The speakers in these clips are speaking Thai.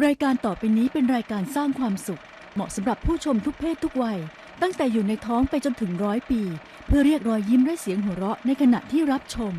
รายการต่อไปนี้เป็นรายการสร้างความสุข เหมาะสำหรับผู้ชมทุกเพศทุกวัย ตั้งแต่อยู่ในท้องไปจนถึงร้อยปี เพื่อเรียกรอยยิ้มและเสียงหัวเราะในขณะที่รับชม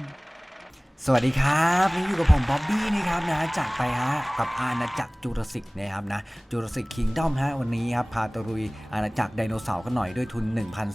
สวัสดีครับนี่อยู่กับผมบ๊อบบี้นะครับนะจัดไปฮะกับอาณาจักรจูราสสิกนะครับนะจูราสสิกคิงด้อมฮะวันนี้ครับพาตะลุยอาณาจักรไดโนเสาร์กันหน่อยด้วยทุน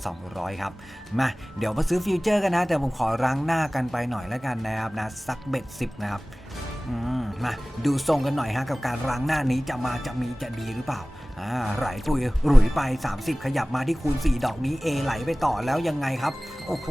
1,200 ครับ มาเดี๋ยวมาซื้อฟิวเจอร์กันนะ แต่ผมขอรั้งหน้ากันไปหน่อยแล้วกันนะครับนะสักเบ็ดสิบนะครับ มาดูทรงกันหน่อยฮะกับการรั้งหน้านี้จะมาจะมีจะดีหรือเปล่าอ่าไหลปุยหลุยไป 30 ขยับมาที่คูณ 4 ดอกนี้ A ไหลไปต่อแล้วยังไงครับ โอ้โห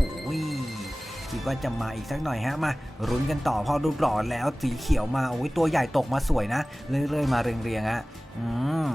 คิดว่าจะมาอีกสักหน่อยฮะมารุ้นกันต่อพอรูปหล่อแล้วสีเขียวมาโอ้ยตัวใหญ่ตกมาสวยนะเรื่อยๆมาเรียงๆฮะอืม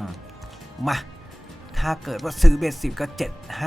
มาถ้าเกิดว่าซื้อเบสสิบก็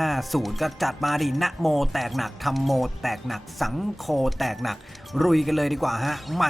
750 ก็จัดมาดินะโมแตกหนักทำโมแตกหนัก สังโคแตกหนัก รุยกันเลยดีกว่าฮะ มา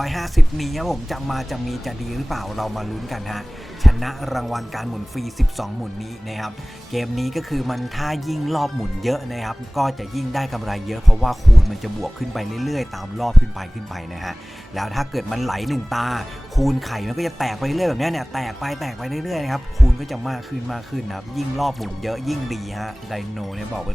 750 นี้ครับผมจะมาจะมีจะดีหรือเปล่าเรามาลุ้นกันฮะชนะรางวัลการหมุนฟรี 12 หมุนนี้นะครับ เกมนี้ก็คือมันถ้ายิ่งรอบหมุนเยอะนะครับ ก็จะยิ่งได้กำไรเยอะเพราะว่าคูณมันจะบวกขึ้นไปเรื่อยๆ ตามรอบขึ้นไปขึ้นไปนะฮะ แล้วถ้าเกิดมันไหลหนึ่งตา คูณไข่มันก็จะแตกไปเรื่อยแบบนี้เนี่ยแตกไปแตกไปเรื่อยๆนะครับ คูณก็จะมากขึ้นมากขึ้นนะครับ ยิ่งรอบหมุนเยอะยิ่งดีฮะไดโนเนี่ยบอกไว้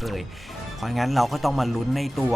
เลย เพราะงั้นเราก็ต้องมาลุ้นในตัว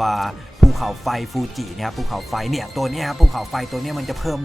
ภูเขาไฟฟูจินะครับภูเขาไฟเนี่ยตัวเนี้ยครับภูเขาไฟตัวเนี้ยมันจะเพิ่ม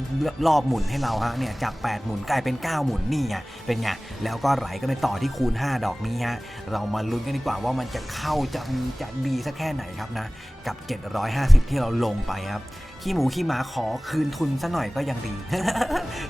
รอบหมุนให้เราฮะเนี่ยจาก 8 หมุนกลายเป็น 9 หมุนนี่ไงเป็นไงแล้วก็ไหลก็ไปต่อที่คูณ 5 ดอกนี้ฮะเรามาลุ้นกันดีกว่าว่ามันจะเข้าจะมีจะดีสักแค่ไหนครับนะกับ 750 ที่เราลงไปครับขี้หมูขี้หมาขอคืนทุนซะหน่อยก็ยังดี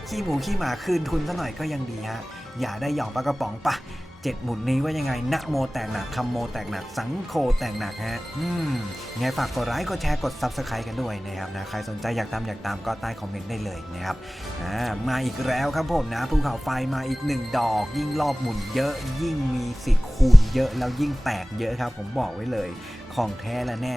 ขี้หมูขี้หมาคืนทุนซะหน่อยก็ยังดีฮะอย่าได้หยองปลากระป๋องปะ เจ็ดหมุนนี้ว่ายังไงนะโมแตกหนักคำโมแตกหนักสังโคแตกหนักฮะอืมไงฝากกดไลค์กดแชร์กด Subscribe กันด้วยนะครับนะใครสนใจอยากตามอยากตามก็ใต้คอมเมนต์ได้เลยนะครับอ่ามาอีกแล้วครับผมนะภูเขาไฟมาอีกหนึ่งดอก ยิ่งรอบหมุนเยอะ ยิ่งมีสิทธิ์คูณเยอะแล้วยิ่งแตกเยอะครับ ผมบอกไว้เลย ของแท้และแน่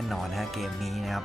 นอนฮะเกมนี้นะครับ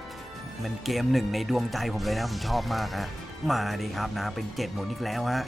มันเกมหนึ่งในดวงใจผมเลยนะผมชอบมากฮะมาดีครับนะเป็นเจ็ดหมุนอีกแล้วฮะ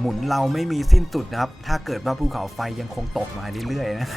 หมุนเราไม่มีสิ้นสุดนะครับ ถ้าเกิดว่าภูเขาไฟยังคงตกมาเรื่อยๆนะ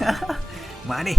มาดิ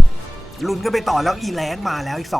ลุนก็ไปต่อแล้วอีแลนมาแล้วอีก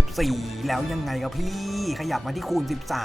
264 แล้วยังไงครับพี่ ขยับมาที่คูณ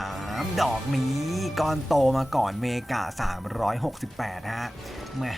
13 ดอกนี้ก้อนโตมาก่อนเมกา368ฮะแหม่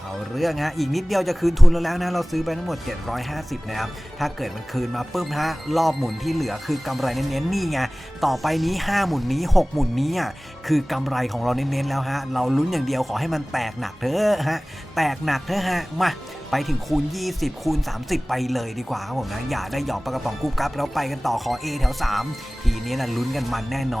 เอาเรื่องฮะอีกนิดเดียวจะคืนทุนแล้วแล้วนะเราซื้อไปทั้งหมด 750 นะครับ ถ้าเกิดมันคืนมาปุ๊บฮะรอบหมุนที่เหลือคือกำไรเน้นๆนี่ไงต่อไปนี้ 5 หมุนนี้ 6 หมุนนี้อะคือกำไรของเราเน้นๆแล้วฮะเราลุ้นอย่างเดียวขอให้มันแตกหนักเถอะฮะแตกหนักเถอะฮะมาไปถึงคูณ 20 คูณ 30 ไปเลยดีกว่าครับผมนะอย่าได้หยอกปลากระป๋องกุ๊บกับแล้วไปกันต่อขอ A แถว 3 ทีนี้นะลุ้นกันมันแน่นอ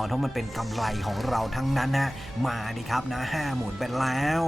นเพราะมันเป็นกำไรของเราทั้งนั้นนะมาดิครับนะ 5 หมุนไปแล้ว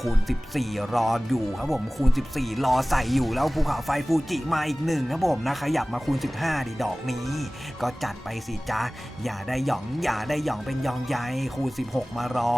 คูณ 14รอออยู่ครับผมคูณ 14 รอใส่อยู่แล้วภูเขาไฟฟูจิมาอีกหนึ่งครับผมนะขยับมาคูณ 15ดิดอกนี้ ก็จัดไปสิจ้าอย่าได้หยองอย่าได้หยองเป็นยองใยคูณ 16 มารอ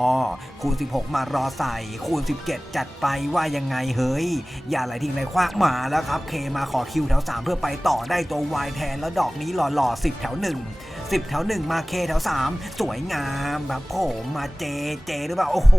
คูณ 16 มารอใส่ คูณ 17 จัดไปว่ายังไงเฮ้ย อย่าไหลทิ้งไรคว้ามาแล้วครับเคมาขอคิวแถว 3 เพื่อไปต่อได้ตัววายแทนแล้วดอกนี้หล่อๆ10 แถว 1 10 แถว 1 มาเคแถว 3 สวยงามแบบผมมาเจเจหรือเปล่าโอ้โห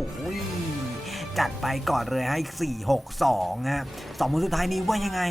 จัดไปก่อนเลยให้ 4 6 2ฮะสองมือสุดท้ายนี้ว่ายังไง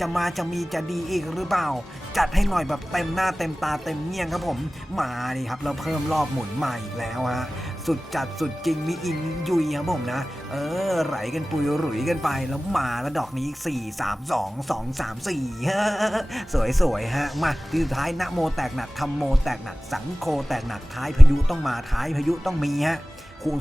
จะมาจะมีจะดีอีกหรือเปล่า จัดให้หน่อยแบบเต็มหน้าเต็มตาเต็มเงี่ยงครับผมมาดิครับแล้วเพิ่มรอบหมุนม่อีกแล้วฮะสุดจัดสุดจริงมีอินยุยครับผมนะ เออ ไหลกันปุยหรุยกันไปแล้วมาแล้วดอกนี้ 4 3 2 2 3 4 สวยสวยๆฮะ มาที่สุดท้ายนะโมแตกหนักทำโมแตกหนักสังโคแตกหนักท้ายพายุต้องมาท้ายพายุต้องมีฮะ คูณ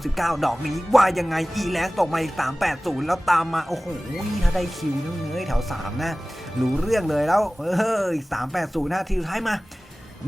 19 ดอกนี้ ว่ายังไงอีแลงตกมาอีก 380 แล้วตามมา โอ้โห ถ้าได้คิวนั่งเงยแถว 3 นะรู้เรื่องเลยแล้ว เฮ้ย380นะทีสุดท้ายมา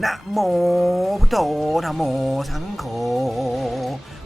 นะโมพุทโธธรรมโมสังโฆ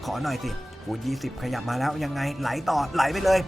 ขอหน่อยสิ คูณ20 ขยับมาแล้วยังไงไหลต่อไหลไปเลย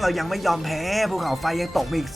เรายังไม่ยอมแพ้ภูเขาไฟยังตกมาอีก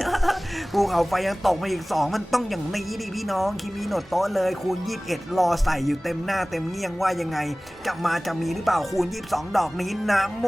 2ภูเขาไฟยังตกมาอีก 2 มันต้องอย่างนี้ดิพี่น้องคิมิโนโตะเลยคูณ 21 รอใส่อยู่เต็มหน้าเต็มเงี่ยงว่ายังไง จะมาจะมีหรือเปล่าคูณ 22 ดอกนี้นะโม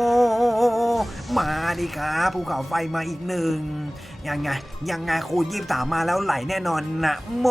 มาดิครับภูเขาไฟมาอีกหนึ่งยังไงยังไงคูณยี่สามมาแล้วไหลแน่นอนนะโม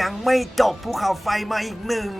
ยังไม่จบภูเขาไฟมาอีกหนึ่ง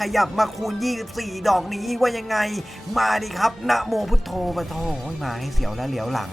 ขยับมาคูณ 24 ดอกนี้ว่ายังไง มาดิครับนะโมพุทโธปะโธมาให้เสียวแล้วเหลียวหลัง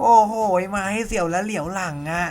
โอ้โห มาให้เสียวแล้วเหลียวหลังอะ่ะ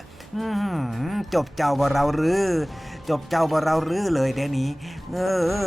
จบเจ้าบ่เราหรือ จบเจ้าบเรารื้อเลยเดยวนี้ เอ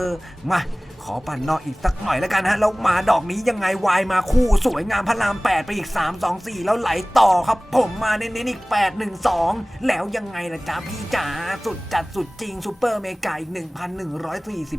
อ มา ขอปั่นนอกอีกสักหน่อยแล้วกันฮะแล้วมาดอกนี้ยังไงวายมาคู่สวยงามพระราม 8 ไปอีก 3 2 4 แล้วไหลต่อครับ ผมมาเน้นๆอีก 8 1 2 แล้วยังไงล่ะจ๊ะพี่จ๋าสุดจัดสุดจริงซูเปอร์เมกาอีก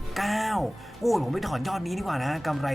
1,149โอ้ยผมไปถอนยอดนี้ดีกว่านะกำไร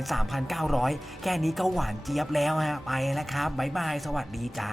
3,900 แค่นี้ก็หวานเจี๊ยบแล้วฮะไปแล้วครับบ๊ายบายสวัสดีจ้า